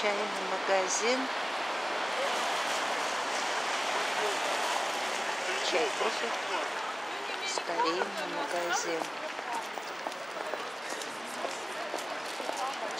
чайный магазин. Чай, кофе. Старинный магазин.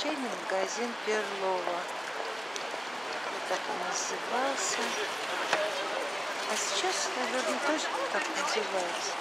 Чайный магазин Перлова. Так он назывался. А сейчас, наверное, тоже так называется.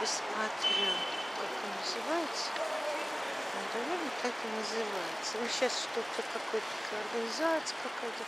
Посмотрю, как он называется. Наверное, так и называется. Ну, сейчас что-то какой-то организация какая-то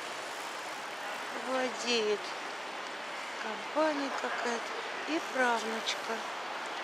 владеет. Компания какая-то. И правнучка.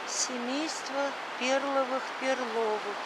Семейство Перловых Перловых.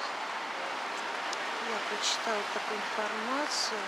Я прочитала такую информацию.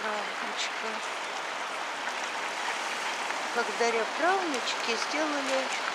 Правнучка. Благодаря правнучке сделали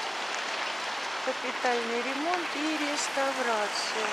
капитальный ремонт и реставрацию.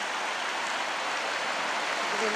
12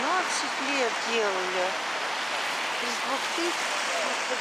лет делали. 2000 по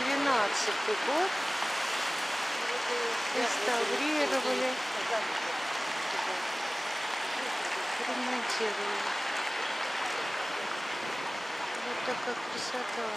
2012 год реставрировали, ремонтировали. Вот такая красота.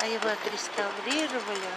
А его отреставрировали.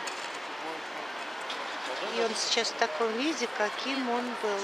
И он сейчас в таком виде, каким он был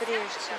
прежде.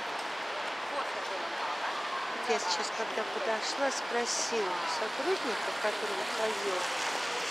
Я сейчас, когда подошла, спросила сотрудника, который уходил,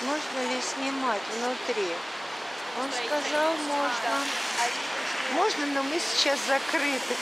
можно ли снимать внутри. Он сказал, можно. Можно, но мы сейчас закрыты.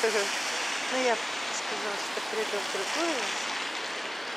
Но я сказала, что приду в другую.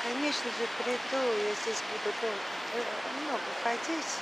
Конечно же, приду, я здесь буду долго, много ходить.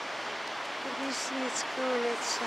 По Мясницкой улице.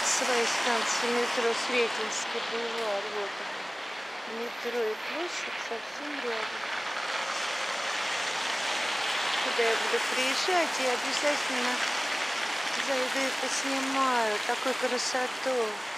Своей станции метро Сретенский бульвар. Вот. Метро и площадь совсем рядом. Куда я буду приезжать, я обязательно зайду и поснимаю такую красоту.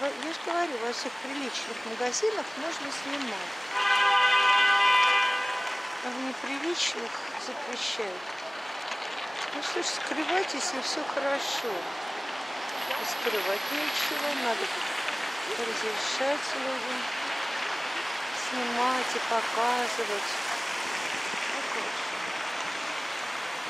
Я же говорю, во всех приличных магазинах можно снимать. А в неприличных запрещают. Ну что ж, скрывать, если все хорошо. И скрывать нечего, надо разрешать людям снимать и показывать. Вот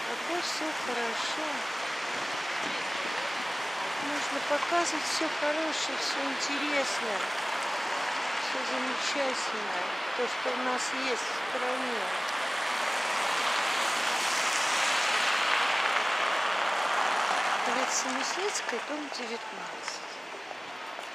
Когда все хорошо, нужно показывать все хорошее, все интересное, все замечательное, то, что у нас есть в стране. улица Мясницкая, дом 19.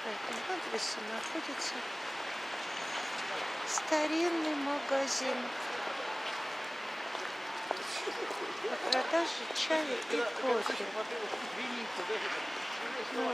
По этому адресу находится старинный магазин по продаже чая и кофе. Ну,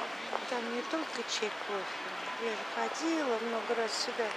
там не только чай, кофе. Я же ходила много раз сюда,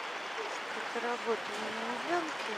как работала на Лубянке.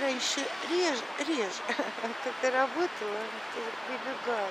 Раньше реже, реже, когда работала, прибегала.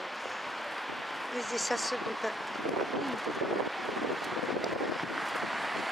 Здесь особенно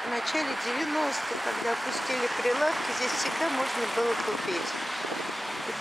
в начале 90-х, когда опустили прилавки, здесь всегда можно было купить и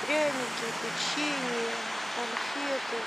пряники, печенье, конфеты,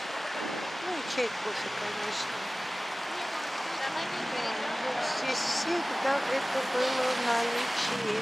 ну и чай, кофе, конечно. Здесь всегда это было на наличии.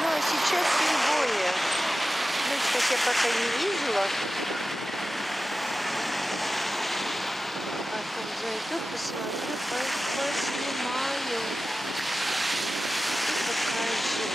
Ну а сейчас тем более. Ну, сейчас я пока не видела, зайду, посмотрю, поснимаю и покажу.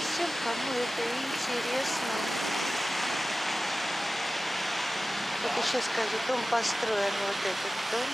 Всем, кому это интересно. Вот еще скажу, дом построен, вот этот дом,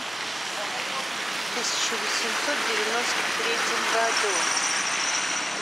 в 1893 году.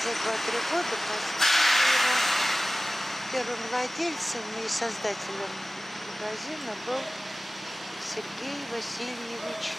За 2-3 года построили. Первым владельцем и создателем магазина был Сергей Васильевич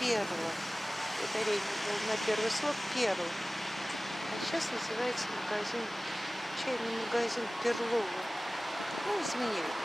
Перлов. Ударение было на первый слог Перлов. А сейчас называется магазин, чайный магазин Перлова. Ну, изменили.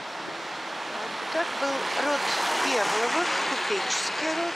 Так был род Перловых, купеческий род,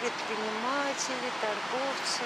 предприниматели, торговцы.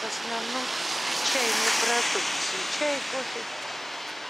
В основном чайной продукции. Чай, кофе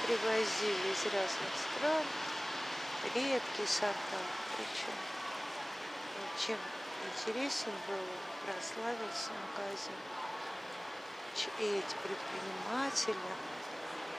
привозили из разных стран, редкие сорта причем. Чем интересен был, прославился магазин. И эти предприниматели,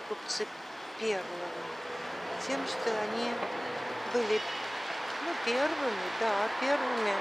купцы Перлова, тем, что они были ну, первыми, да, первыми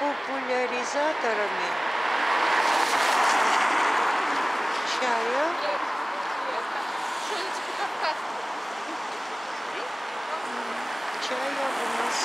популяризаторами чая. Чая у нас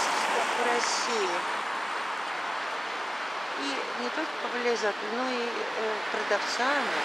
в России. И не только популяризаторами, но и э, продавцами.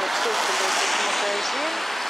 Вот создали этот магазин.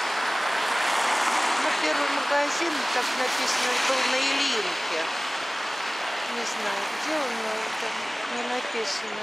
Первый магазин, как написано, был на Ильинке. Не знаю, где он, но это не написано.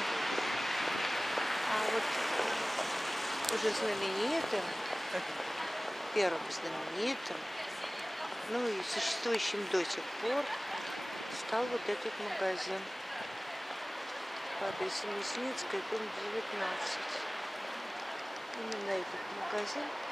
А вот уже знаменитым, первым знаменитым, ну и существующим до сих пор, стал вот этот магазин по адресу Мясницкая, дом 19. Именно этот магазин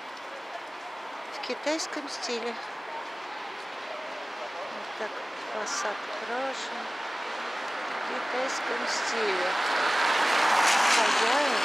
китайском стиле. Вот так фасад крашен. В китайском стиле. Хозяин.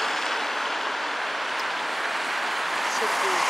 Сергей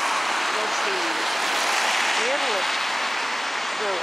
Васильевич Перлов был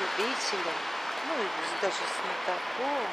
любителем, ну и даже знатоком.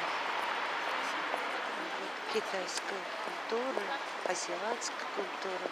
Китайской культуры, азиатской культуры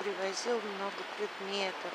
привозил много предметов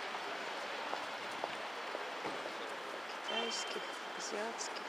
китайских, азиатских.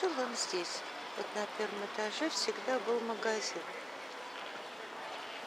Жил он здесь. Вот на первом этаже всегда был магазин.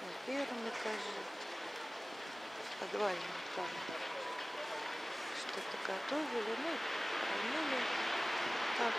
На первом этаже, в подвальном там что-то готовили, ну, кормили там.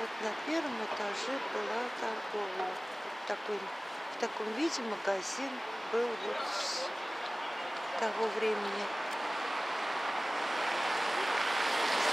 Вот на первом этаже была торговля. Вот такой, в таком виде магазин был вот с того времени.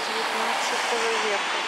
19 века.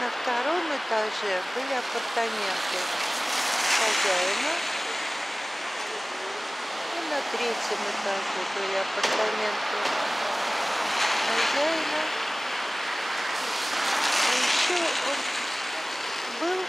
На втором этаже были апартаменты хозяина. И на третьем этаже были апартаменты хозяина. А еще он был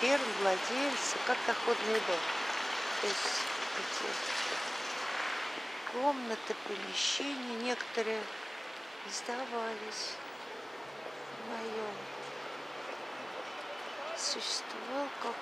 первым владельцем, как доходный дом. Эти комнаты, помещения некоторые сдавались в моем. Существовал как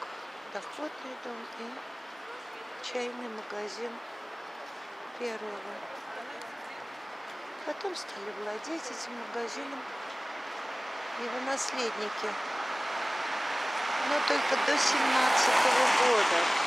доходный дом и чайный магазин первого. Потом стали владеть этим магазином его наследники. Но только до 17 -го года.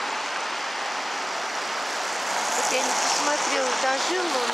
Вот я не посмотрела, дожил он,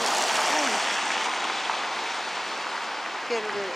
ну, первый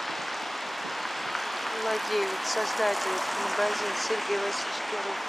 владелец, создатель магазина Сергей Васильевич Перов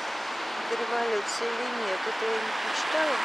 до революции или нет, это я не почитала.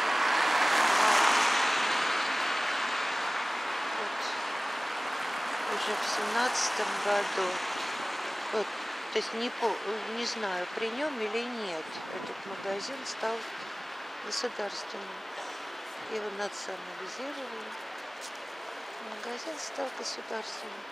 Вот уже в семнадцатом году, вот, то есть не, по, не знаю, при нем или нет, этот магазин стал государственным. Его национализировали магазин стал государственным.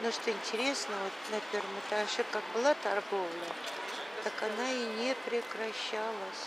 Но что интересно, вот на первом этаже, как была торговля, так она и не прекращалась.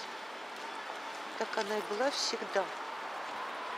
Так она и была всегда.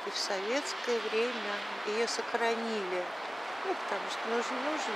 И в советское время ее сохранили. Ну, потому что нужны, нужны,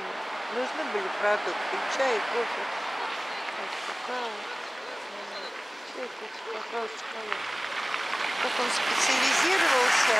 нужны были продукты. Чай, кофе, и какао. Чай, кофе, какао, шоколад. Как он специализировался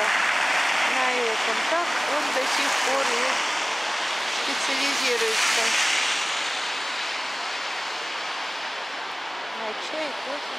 на этом. Так он до сих пор и специализируется. На чай, кофе,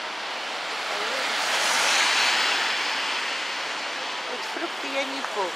Вот фрукты я не помню.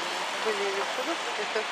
Были ли фрукты,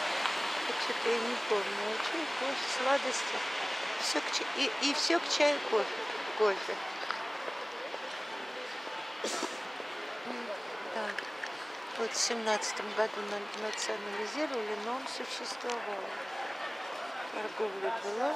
что-то я не помню. А чай, кофе, сладости. Все к чаю, и, и все к чаю, кофе. кофе. Вот в семнадцатом году национализировали, но он существовал. Торговля была.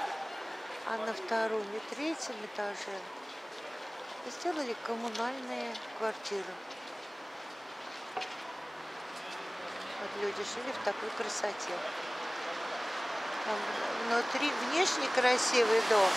А на втором и третьем этаже сделали коммунальные квартиры. Вот люди жили в такой красоте. Там внутри, внешне красивый дом,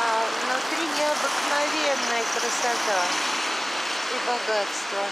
а внутри необыкновенная красота и богатство.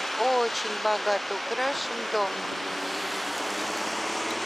Очень богато украшен дом.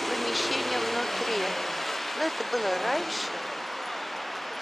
Помещение внутри. Но это было раньше.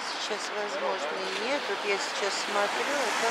Сейчас, возможно, и нет. Вот я сейчас смотрю, это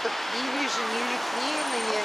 что не вижу ни лепнины, ни...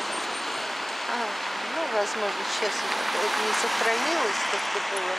А, ну, возможно, сейчас это не сохранилось, как это было.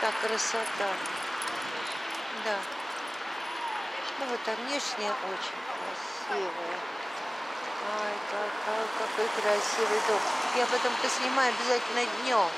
Так, красота. Да. Ну вот, а внешне очень красивая. Ай, какой, какой красивый дом. Я потом поснимаю обязательно днем.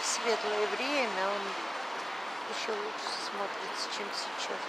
В светлое время он еще лучше смотрится, чем сейчас.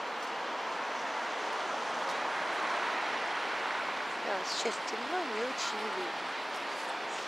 Да, сейчас темно, не очень видно.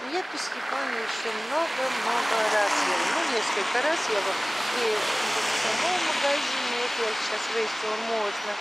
Я поснимаю еще много-много раз. Я, ну, несколько раз я вот и в самом магазине, это я сейчас выяснила, можно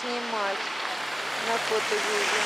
снимать на фото-видео.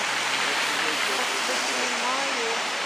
Так что снимаю.